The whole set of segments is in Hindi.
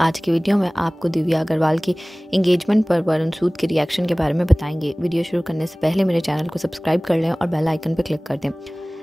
आज की वीडियो में आपको दिव्या अग्रवाल की इंगेजमेंट पर वरुण सूद के रिएक्शन के बारे में बताएँगे। वीडियो शुरू करने से पहले मेरे चैनल को सब्सक्राइब कर लें और बेल आइकन पर क्लिक कर दें।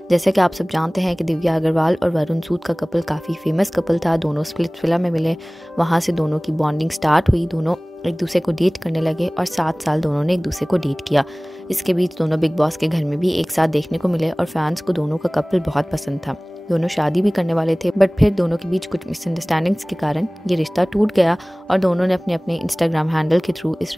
जैसे कि आप सब जानते हैं कि दिव्या अग्रवाल और वरुण सूद का कपल काफ़ी फ़ेमस कपल था। दोनों स्प्लिट फ़िल्म में मिले। वहाँ से दोनों की बॉन्डिंग स्टार्ट हुई। दोनों एक दूसरे को डेट करने लगे और सात साल दोनों ने एक दूसरे को डेट किया। इसके बीच दोनों बिग बॉस के घर में भी एक साथ देखने को मिले और फैंस को दोनों का कपल बहुत पसंद था। दोनों शादी भी करने वाले थे बट फिर दोनों के बीच कुछ मिसअंडरस्टैंडिंग्स के कारण ये रिश्ता टूट गया और दोनों ने अपने अपने इंस्टाग्राम हैंडल के थ्रू इस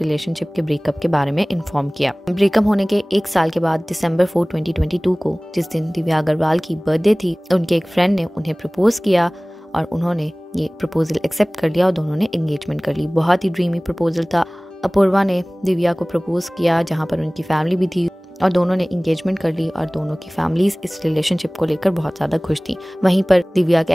रिलेशनशिप के ब्रेकअप के बारे में इन्फॉर्म किया। ब्रेकअप होने के एक साल के बाद दिसंबर फोर ट्वेंटी को, जिस दिन दिव्या अग्रवाल की बर्थडे थी, उनके एक फ्रेंड ने उन्हें प्रपोज किया और उन्होंने ये प्रपोजल एक्सेप्ट कर लिया और दोनों ने एंगेजमेंट कर ली। बहुत ही ड्रीमी प्रपोजल था। अपूर्वा ने दिव्या को प्रपोज किया, जहाँ पर उनकी फैमिली भी थी। और दोनों ने इंगेजमेंट कर ली और दोनों की फैमिलीज़ इस रिलेशनशिप को लेकर बहुत ज़्यादा खुश थी। वहीं पर दिव्या के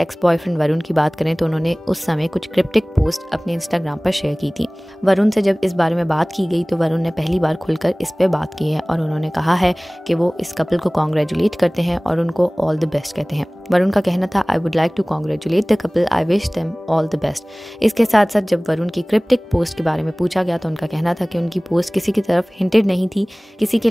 एक्स बॉयफ्रेंड वरुण की बात करें तो उन्होंने उस समय कुछ क्रिप्टिक पोस्ट अपने इंस्टाग्राम पर शेयर की थी। वरुण से जब इस बारे में बात की गई तो वरुण ने पहली बार खुलकर इस पर बात की है और उन्होंने कहा है कि वो इस कपल को कॉन्ग्रेचुलेट करते हैं और उनको ऑल द बेस्ट कहते हैं। वरुण का कहना था I would like to congratulate the couple I wish them all the best इसके साथ साथ जब वरुण की क्रिप्टिक पोस्ट के बारे में पूछा गया तो उनका कहना था कि उनकी पोस्ट किसी की तरफ़ हिंटेड नहीं थी। किसी के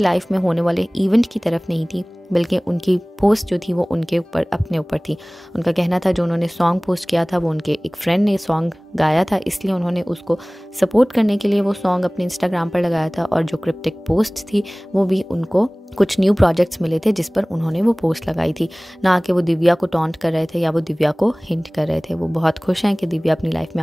लाइफ में होने वाले इवेंट की तरफ़ नहीं थी, बल्कि उनकी पोस्ट जो थी वो उनके ऊपर, अपने ऊपर थी। उनका कहना था, जो उन्होंने सॉन्ग पोस्ट किया था, वो उनके एक फ्रेंड ने सॉन्ग गाया था, इसलिए उन्होंने उसको सपोर्ट करने के लिए वो सॉन्ग अपने इंस्टाग्राम पर लगाया था और जो क्रिप्टिक पोस्ट थी, वो भी उनको कुछ न्यू प्रोजेक्ट्स मिले थे, जिस पर उन्होंने वो पोस्ट लगाई थी। ना कि वो दिव्या को टॉन्ट कर रहे थे या वो दिव्या को हिंट कर रहे थे। वो बहुत खुश हैं कि दिव्या अपनी लाइफ में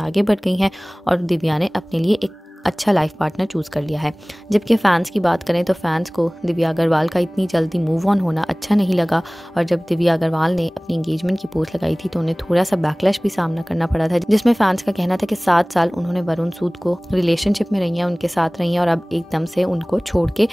आगे बढ़ गई हैं और दिव्या ने अपने लिए एक अच्छा लाइफ पार्टनर चूज़ कर लिया है। जबकि फ़ैन्स की बात करें तो फैंस को दिव्या अग्रवाल का इतनी जल्दी मूव ऑन होना अच्छा नहीं लगा और जब दिव्या अग्रवाल ने अपनी इंगेजमेंट की पोस्ट लगाई थी तो उन्हें थोड़ा सा बैकलैश भी सामना करना पड़ा था, जिसमें फैंस का कहना था कि सात साल उन्होंने वरुण सूद को रिलेशनशिप में रही हैं, उनके साथ रही हैं और अब एकदम से उनको छोड़ के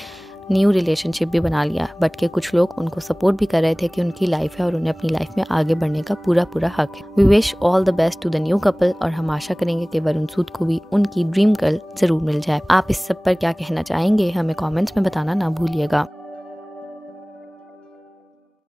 न्यू रिलेशनशिप भी बना लिया, बट के कुछ लोग उनको सपोर्ट भी कर रहे थे कि उनकी लाइफ है और उन्हें अपनी लाइफ में आगे बढ़ने का पूरा पूरा हक है। We wish all the best to the new couple और हम आशा करेंगे कि वरुण सूद को भी उनकी ड्रीम गर्ल ज़रूर मिल जाए। आप इस सब पर क्या कहना चाहेंगे, हमें कॉमेंट्स में बताना ना भूलिएगा।